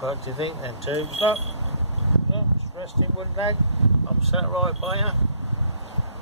What do you think then, Tubes? Look, look, it's resting one leg. I'm sat right by you.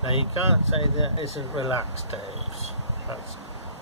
Now you can't say that isn't relaxed, Tubes. That's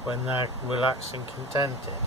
when they're relaxed and contented.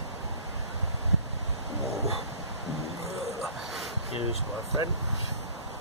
Use my French.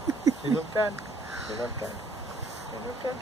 you look good. You look good. You look good.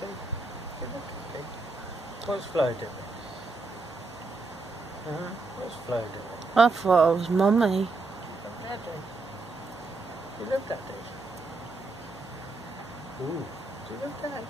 You look good. What's Flo doing? Uh-huh. What's Flo doing? I thought it was mummy. Look at You look at this. Ooh. Do you look at it?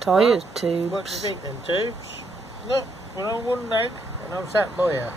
Tired What tubes. do you think then, Tubes? Look, we're on one leg and I'm sat by her.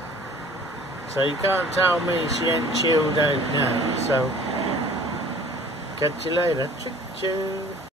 So you can't tell me she ain't chilled out now. So, catch you later. Choo choo.